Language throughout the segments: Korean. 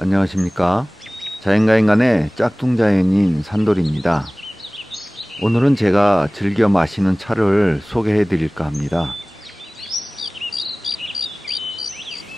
안녕하십니까? 자연과 인간의 짝퉁 자연인 산돌입니다. 오늘은 제가 즐겨 마시는 차를 소개해 드릴까 합니다.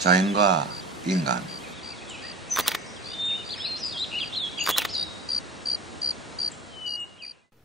자연과 인간.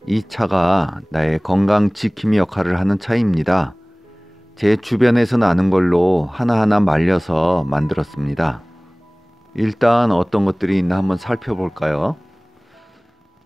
이 차가 나의 건강 지킴이 역할을 하는 차입니다. 제 주변에서 나는 걸로 하나하나 말려서 만들었습니다 일단 어떤 것들이 있나 한번 살펴볼까요?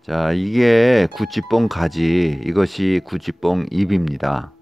자, 이게 구찌뽕 가지, 이것이 구찌뽕 잎입니다.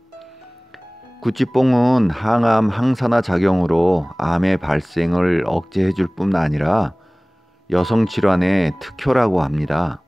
구찌뽕은 항암 항산화 작용으로 암의 발생을 억제해 줄 뿐 아니라 여성 질환의 특효라고 합니다.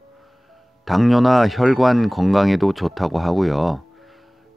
당뇨나 혈관 건강에도 좋다고 하고요.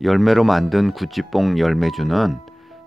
열매로 만든 구찌뽕 열매주는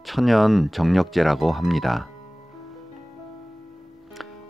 천연 정력제라고 합니다.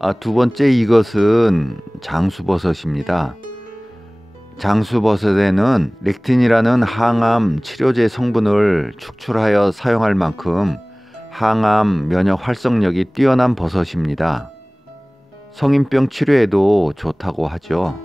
아, 두 번째 이것은 장수버섯입니다. 장수버섯에는 렉틴이라는 항암 치료제 성분을 축출하여 사용할 만큼 항암 면역 활성력이 뛰어난 버섯입니다. 성인병 치료에도 좋다고 하죠.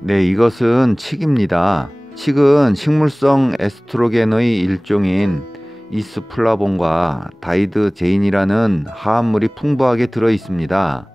네, 이것은 칡입니다. 칡은 식물성 에스트로겐의 일종인 이소플라본과 다이드제인이라는 화합물이 풍부하게 들어 있습니다.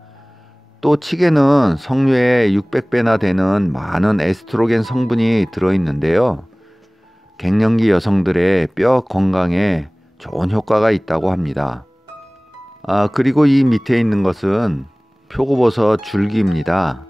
또 칡에는 석류의 600배나 되는 많은 에스트로겐 성분이 들어 있는데요. 갱년기 여성들의 뼈 건강에 좋은 효과가 있다고 합니다. 아, 그리고 이 밑에 있는 것은 표고버섯 줄기입니다.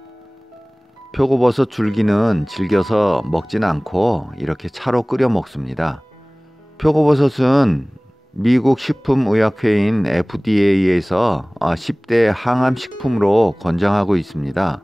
표고버섯 줄기는 질겨서 먹진 않고 이렇게 차로 끓여 먹습니다. 표고버섯은 미국 식품의약회인 FDA에서 10대 아, 항암식품으로 권장하고 있습니다.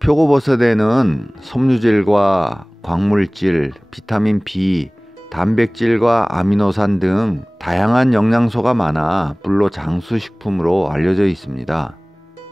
표고버섯에는 섬유질과 광물질, 비타민 B, 단백질과 아미노산 등 다양한 영양소가 많아 불로 장수식품으로 알려져 있습니다.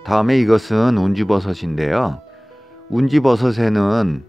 다음에 이것은 운지버섯인데요. 운지버섯에는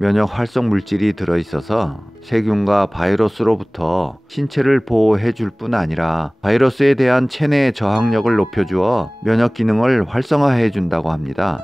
면역 활성 물질이 들어있어서 세균과 바이러스로부터 신체를 보호해 줄 뿐 아니라 바이러스에 대한 체내 저항력을 높여주어 면역 기능을 활성화해 준다고 합니다.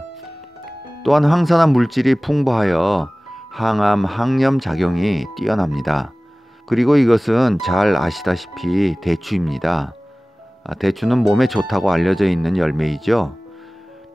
또한 황산화 물질이 풍부하여 항암, 항염 작용이 뛰어납니다. 그리고 이것은 잘 아시다시피 대추입니다. 아, 대추는 몸에 좋다고 알려져 있는 열매이죠.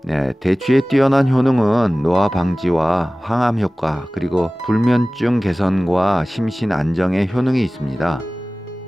네, 대추의 뛰어난 효능은 노화 방지와 항암 효과 그리고 불면증 개선과 심신 안정에 효능이 있습니다.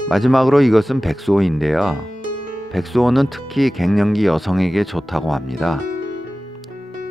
마지막으로 이것은 백소인데요. 백소는 특히 갱년기 여성에게 좋다고 합니다.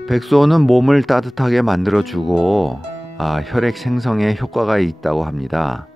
백소는 몸을 따뜻하게 만들어주고 아, 혈액 생성에 효과가 있다고 합니다.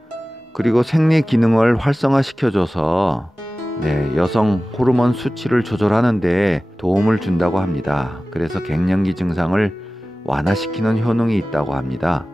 그리고 생리 기능을 활성화시켜줘서 네, 여성 호르몬 수치를 조절하는 데 도움을 준다고 합니다. 그래서 갱년기 증상을 완화시키는 효능이 있다고 합니다.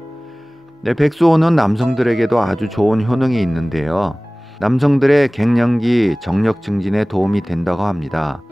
네, 백수호는 남성들에게도 아주 좋은 효능이 있는데요. 남성들의 갱년기 정력 증진에 도움이 된다고 합니다.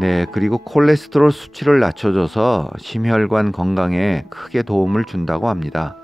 네, 그리고 콜레스테롤 수치를 낮춰줘서 심혈관 건강에 크게 도움을 준다고 합니다.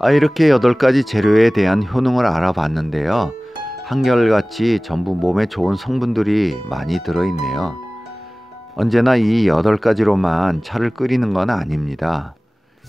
아, 이렇게 8가지 재료에 대한 효능을 알아봤는데요. 한결같이 전부 몸에 좋은 성분들이 많이 들어있네요. 언제나 이 8가지로만 차를 끓이는 건 아닙니다.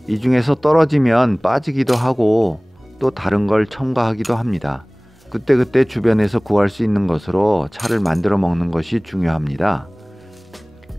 이 중에서 떨어지면 빠지기도 하고 또 다른 걸 첨가하기도 합니다. 그때그때 주변에서 구할 수 있는 것으로 차를 만들어 먹는 것이 중요합니다.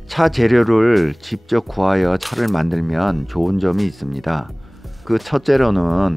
차 재료를 직접 구하여 차를 만들면 좋은 점이 있습니다. 그 첫째로는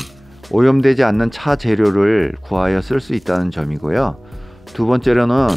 오염되지 않는 차 재료를 구하여 쓸 수 있다는 점이고요. 두 번째로는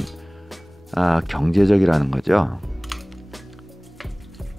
아, 경제적이라는 거죠.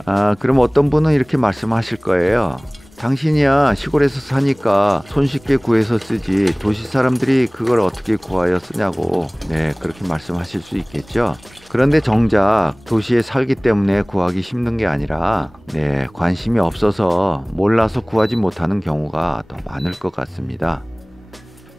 아, 그럼 어떤 분은 이렇게 말씀하실 거예요. 당신이야 시골에서 사니까 손쉽게 구해서 쓰지 도시 사람들이 그걸 어떻게 구하여 쓰냐고. 네 그렇게 말씀하실 수 있겠죠? 그런데 정작 도시에 살기 때문에 구하기 힘든 게 아니라 네 관심이 없어서 몰라서 구하지 못하는 경우가 더 많을 것 같습니다.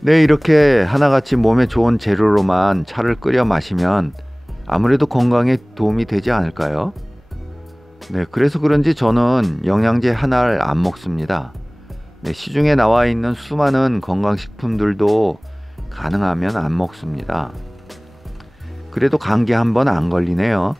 네 이렇게 하나같이 몸에 좋은 재료로만 차를 끓여 마시면 아무래도 건강에 도움이 되지 않을까요? 네, 그래서 그런지 저는 영양제 하나를 안 먹습니다. 네, 시중에 나와 있는 수많은 건강식품들도 가능하면 안 먹습니다. 그래도 감기 한 번 안 걸리네요.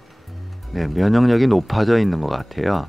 네, 면역력이 높아져 있는 것 같아요.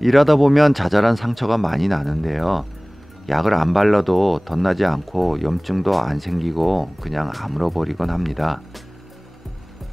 일하다 보면 자잘한 상처가 많이 나는데요. 약을 안 발라도 덧나지 않고 염증도 안 생기고 그냥 아물어 버리곤 합니다.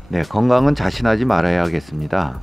네, 건강은 자신하지 말아야겠습니다.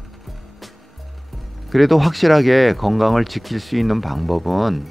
그래도 확실하게 건강을 지킬 수 있는 방법은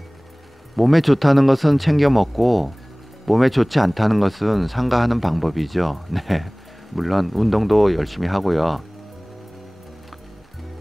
몸에 좋다는 것은 챙겨 먹고 몸에 좋지 않다는 것은 삼가하는 방법이죠. 네. 물론 운동도 열심히 하고요.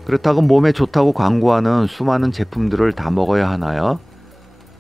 그렇다고 몸에 좋다고 광고하는 수많은 제품들을 다 먹어야 하나요?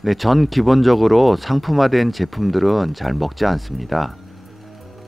네, 전 기본적으로 상품화된 제품들은 잘 먹지 않습니다.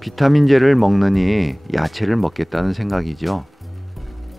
비타민제를 먹느니 야채를 먹겠다는 생각이죠.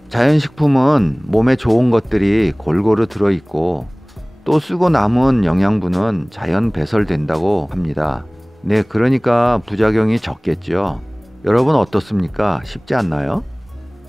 자연식품은 몸에 좋은 것들이 골고루 들어있고 또 쓰고 남은 영양분은 자연 배설된다고 합니다. 네, 그러니까 부작용이 적겠죠. 여러분 어떻습니까? 쉽지 않나요?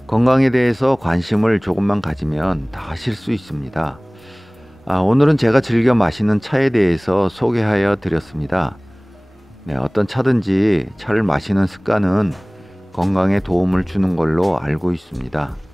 건강에 대해서 관심을 조금만 가지면 다 하실 수 있습니다. 아, 오늘은 제가 즐겨 마시는 차에 대해서 소개하여 드렸습니다. 네, 어떤 차든지 차를 마시는 습관은 건강에 도움을 주는 걸로 알고 있습니다.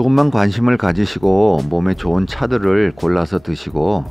조금만 관심을 가지시고 몸에 좋은 차들을 골라서 드시고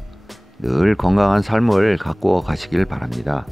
늘 건강한 삶을 갖고 가시길 바랍니다.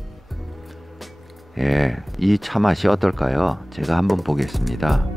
예, 이 차 맛이 어떨까요? 제가 한번 보겠습니다.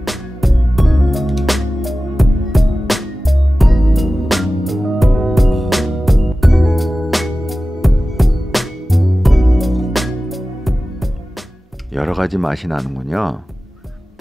여러 가지 맛이 나는군요.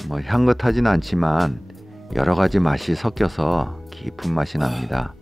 뭐 향긋하진 않지만 여러 가지 맛이 섞여서 깊은 맛이 납니다.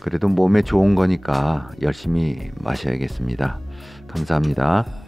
그래도 몸에 좋은 거니까 열심히 마셔야겠습니다. 감사합니다.